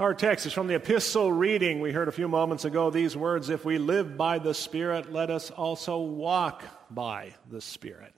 Our text is from the epistle reading. We heard a few moments ago these words If we live by the Spirit, let us also walk by the Spirit.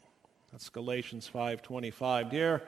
That's Galatians 5:25. Dear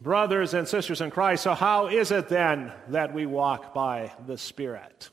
brothers and sisters in Christ, so how is it then that we walk by the Spirit?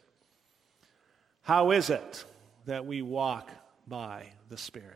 How is it that we walk by the Spirit?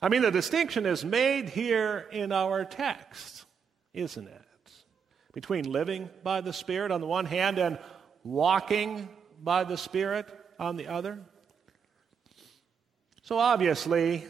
I mean, the distinction is made here in our text, isn't it? Between living by the Spirit on the one hand and walking by the Spirit on the other? So obviously,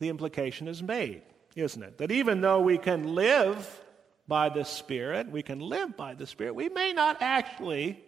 the implication is made, isn't it? That even though we can live by the Spirit, we can live by the Spirit, we may not actually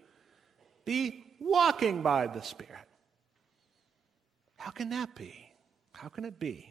be walking by the Spirit. How can that be? How can it be?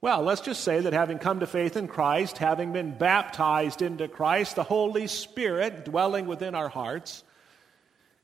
Well, let's just say that having come to faith in Christ, having been baptized into Christ, the Holy Spirit dwelling within our hearts,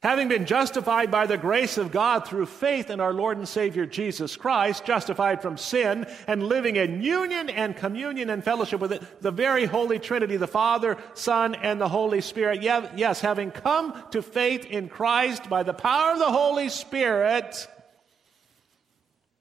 having been justified by the grace of God through faith in our Lord and Savior Jesus Christ, justified from sin, and living in union and communion and fellowship with it, the very Holy Trinity, the Father, Son, and the Holy Spirit. Yes, having come to faith in Christ by the power of the Holy Spirit,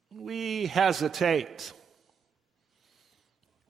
we hesitate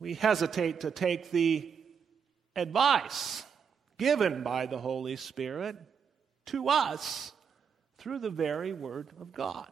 we hesitate to take the advice given by the Holy Spirit to us through the very Word of God.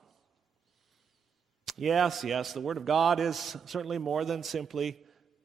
Yes, yes, the Word of God is certainly more than simply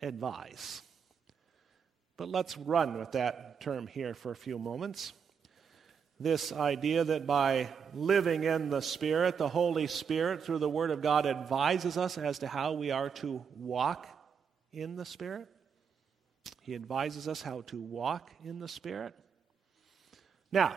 advice. But let's run with that term here for a few moments. This idea that by living in the Spirit, the Holy Spirit, through the Word of God, advises us as to how we are to walk in the Spirit. He advises us how to walk in the Spirit. Now,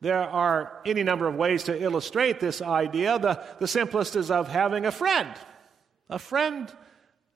there are any number of ways to illustrate this idea. The, the simplest is of having a friend, a friend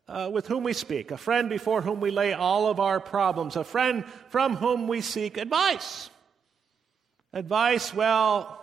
uh, with whom we speak, a friend before whom we lay all of our problems, a friend from whom we seek advice. Advice, well,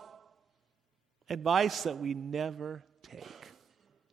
advice that we never take.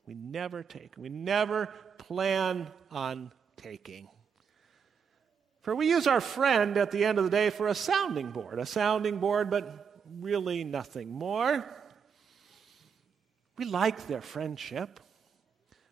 We never take. We never plan on taking. For we use our friend at the end of the day for a sounding board, a sounding board, but really nothing more. We like their friendship.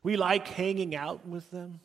We like hanging out with them.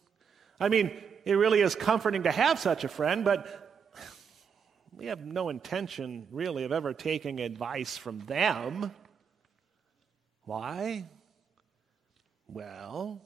I mean, it really is comforting to have such a friend, but we have no intention, really, of ever taking advice from them. Why? Well,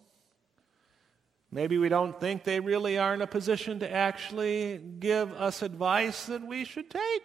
maybe we don't think they really are in a position to actually give us advice that we should take.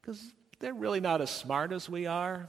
Because they're really not as smart as we are,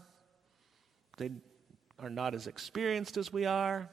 they are not as experienced as we are.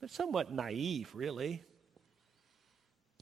They're somewhat naive, really.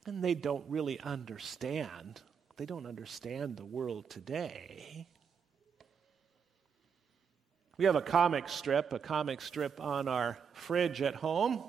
And they don't really understand. They don't understand the world today. We have a comic strip, a comic strip on our fridge at home.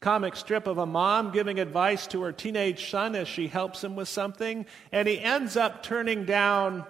Comic strip of a mom giving advice to her teenage son as she helps him with something, and he ends up turning down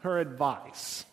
her advice.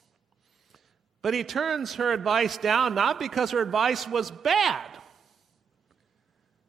But he turns her advice down not because her advice was bad.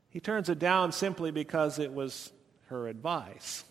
He turns it down simply because it was her advice,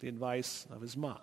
the advice of his mom.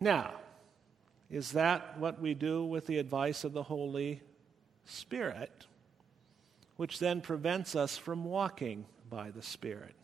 Now, is that what we do with the advice of the Holy Spirit, which then prevents us from walking by the Spirit?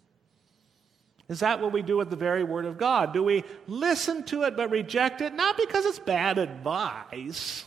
Is that what we do with the very Word of God? Do we listen to it but reject it, not because it's bad advice,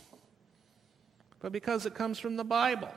but because it comes from the Bible?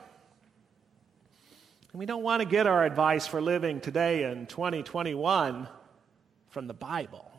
And we don't want to get our advice for living today in 2021 from the Bible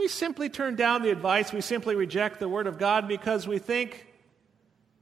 we simply turn down the advice? We simply reject the Word of God because we think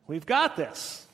we've got this.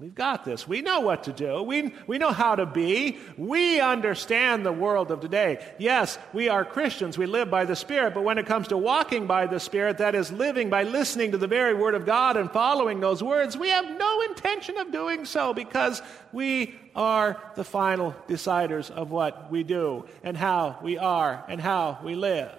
We've got this. We know what to do. We, we know how to be. We understand the world of today. Yes, we are Christians. We live by the Spirit. But when it comes to walking by the Spirit, that is living by listening to the very Word of God and following those words, we have no intention of doing so because we are the final deciders of what we do and how we are and how we live.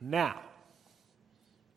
Now,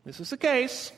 this is the case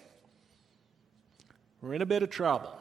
we're in a bit of trouble.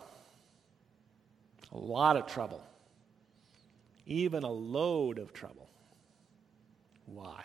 A lot of trouble, even a load of trouble. Why?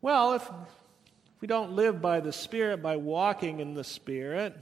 Well, if, if we don't live by the Spirit, by walking in the Spirit,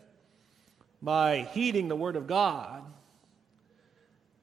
by heeding the Word of God,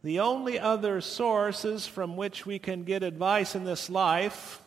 the only other sources from which we can get advice in this life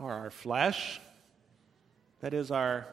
are our flesh, that is, our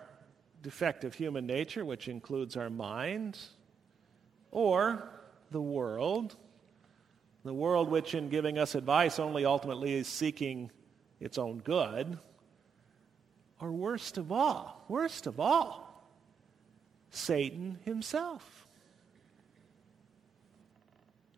defective human nature, which includes our mind, or the world, the world which, in giving us advice, only ultimately is seeking its own good, or worst of all, worst of all, Satan himself.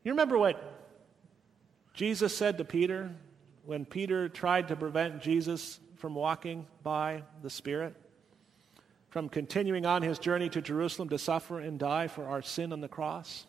You remember what Jesus said to Peter when Peter tried to prevent Jesus from walking by the Spirit, from continuing on his journey to Jerusalem to suffer and die for our sin on the cross,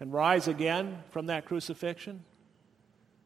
and rise again from that crucifixion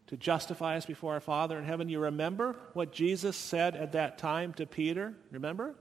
to justify us before our Father in heaven. You remember what Jesus said at that time to Peter? Remember?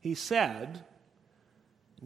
He said,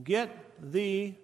Get thee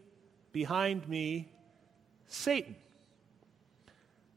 behind me, Satan.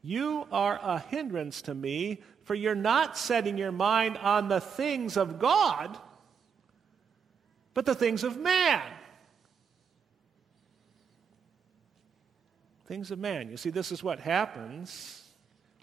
You are a hindrance to me, for you're not setting your mind on the things of God, but the things of man. Things of man. You see, this is what happens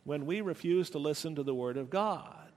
when we refuse to listen to the Word of God.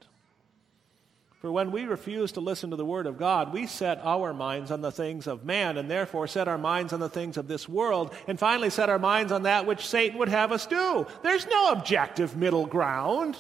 For when we refuse to listen to the Word of God, we set our minds on the things of man, and therefore set our minds on the things of this world, and finally set our minds on that which Satan would have us do. There's no objective middle ground,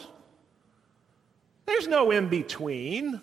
there's no in between.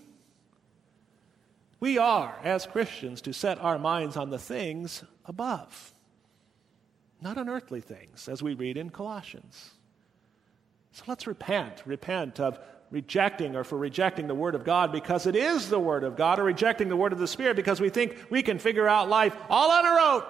We are, as Christians, to set our minds on the things above, not on earthly things, as we read in Colossians. So let's repent. Repent of rejecting or for rejecting the Word of God because it is the Word of God, or rejecting the Word of the Spirit because we think we can figure out life all on our own.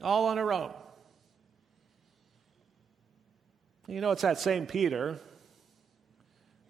All on our own. You know, it's that same Peter,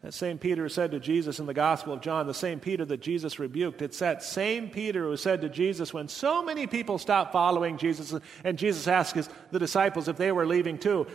that same Peter who said to Jesus in the Gospel of John, the same Peter that Jesus rebuked. It's that same Peter who said to Jesus when so many people stopped following Jesus, and Jesus asked his, the disciples if they were leaving too.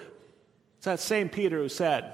It's that same Peter who said,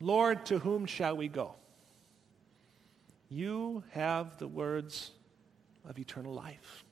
Lord, to whom shall we go? You have the words of eternal life.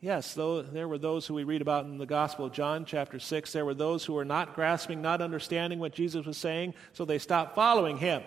Yes, though there were those who we read about in the Gospel of John, chapter 6. There were those who were not grasping, not understanding what Jesus was saying, so they stopped following him,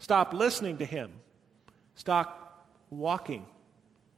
stopped listening to him, stopped walking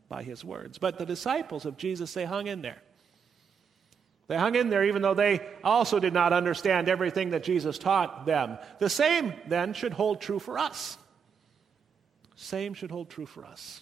by his words. But the disciples of Jesus, they hung in there. They hung in there even though they also did not understand everything that Jesus taught them. The same then should hold true for us. Same should hold true for us.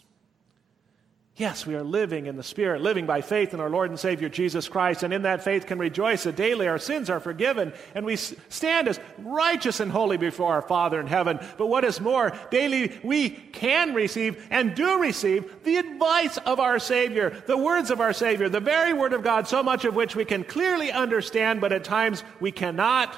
Yes, we are living in the Spirit, living by faith in our Lord and Savior Jesus Christ, and in that faith can rejoice that daily our sins are forgiven, and we stand as righteous and holy before our Father in heaven. But what is more, daily we can receive and do receive the advice of our Savior, the words of our Savior, the very Word of God, so much of which we can clearly understand, but at times we cannot.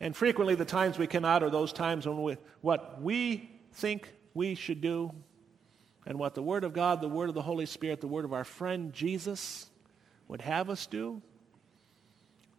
And frequently, the times we cannot are those times when we, what we think we should do and what the Word of God, the Word of the Holy Spirit, the Word of our friend Jesus would have us do,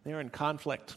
they're in conflict.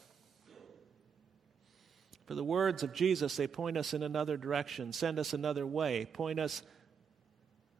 For the words of Jesus, they point us in another direction, send us another way, point us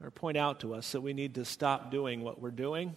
or point out to us that we need to stop doing what we're doing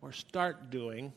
or start doing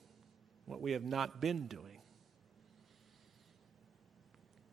what we have not been doing.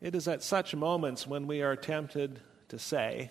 It is at such moments when we are tempted to say,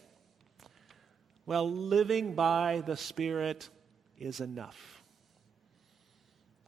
well, living by the Spirit is enough.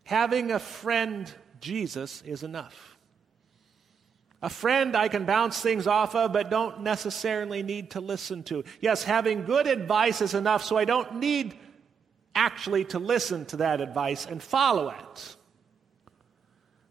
Having a friend, Jesus, is enough. A friend I can bounce things off of, but don't necessarily need to listen to. Yes, having good advice is enough, so I don't need actually to listen to that advice and follow it.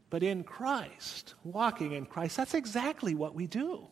But in Christ, walking in Christ, that's exactly what we do.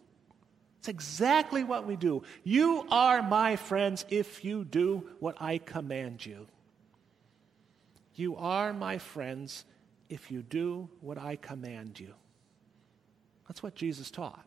It's exactly what we do. You are my friends if you do what I command you. You are my friends if you do what I command you. That's what Jesus taught.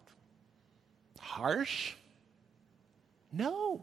Harsh? No.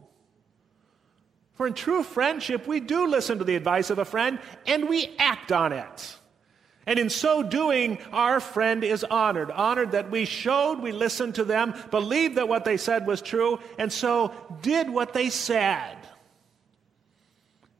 For in true friendship, we do listen to the advice of a friend and we act on it. And in so doing, our friend is honored. Honored that we showed, we listened to them, believed that what they said was true, and so did what they said.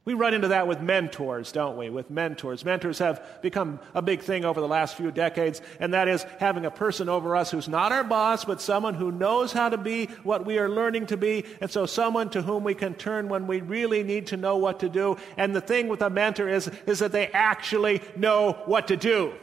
We run into that with mentors, don't we? With mentors. Mentors have become a big thing over the last few decades, and that is having a person over us who's not our boss, but someone who knows how to be what we are learning to be, and so someone to whom we can turn when we really need to know what to do. And the thing with a mentor is, is that they actually know what to do.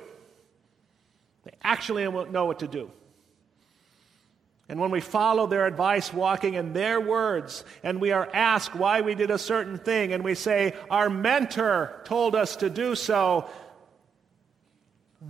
They actually know what to do. And when we follow their advice, walking in their words, and we are asked why we did a certain thing, and we say, Our mentor told us to do so,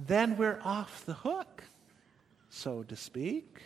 then we're off the hook, so to speak.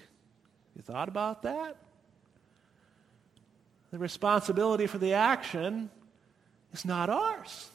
You thought about that? The responsibility for the action is not ours,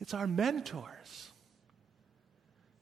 it's our mentors.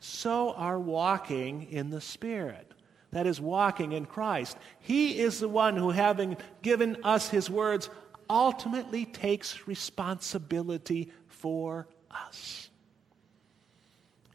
So are walking in the Spirit that is walking in Christ. He is the one who, having given us his words, ultimately takes responsibility for us.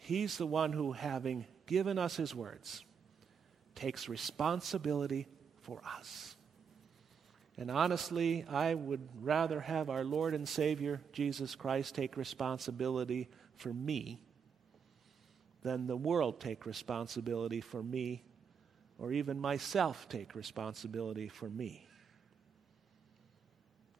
He's the one who, having given us his words, takes responsibility for us. And honestly, I would rather have our Lord and Savior, Jesus Christ, take responsibility for me than the world take responsibility for me or even myself take responsibility for me.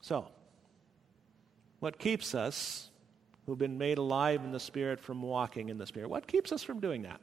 So, what keeps us, who've been made alive in the Spirit, from walking in the Spirit? What keeps us from doing that?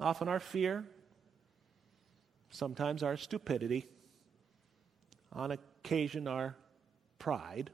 Often our fear, sometimes our stupidity, on occasion our pride.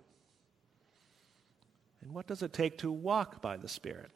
And what does it take to walk by the Spirit?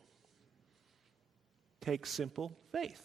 Take simple faith.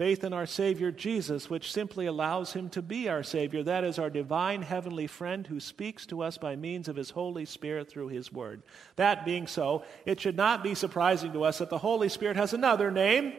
Faith in our Savior Jesus, which simply allows him to be our Savior. That is our divine heavenly friend who speaks to us by means of his Holy Spirit through his word. That being so, it should not be surprising to us that the Holy Spirit has another name.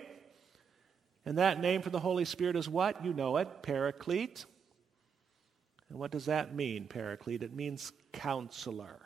And that name for the Holy Spirit is what? You know it Paraclete. And what does that mean, Paraclete? It means counselor.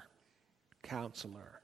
Counselor.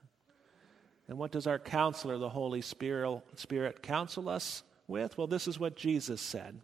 And what does our counselor, the Holy Spirit, counsel us? With? Well, this is what Jesus said.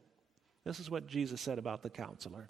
This is what Jesus said about the counselor.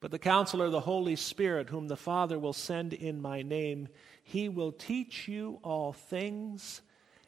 But the counselor, the Holy Spirit, whom the Father will send in my name, he will teach you all things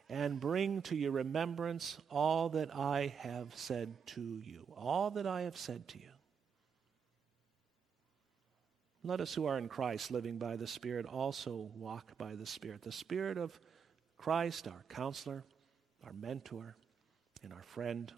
and bring to your remembrance all that I have said to you. All that I have said to you. Let us who are in Christ, living by the Spirit, also walk by the Spirit. The Spirit of Christ, our counselor, our mentor, and our friend.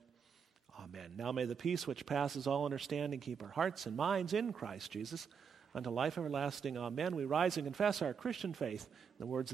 Amen. Now may the peace which passes all understanding keep our hearts and minds in Christ Jesus unto life everlasting. Amen. We rise and confess our Christian faith in the words of the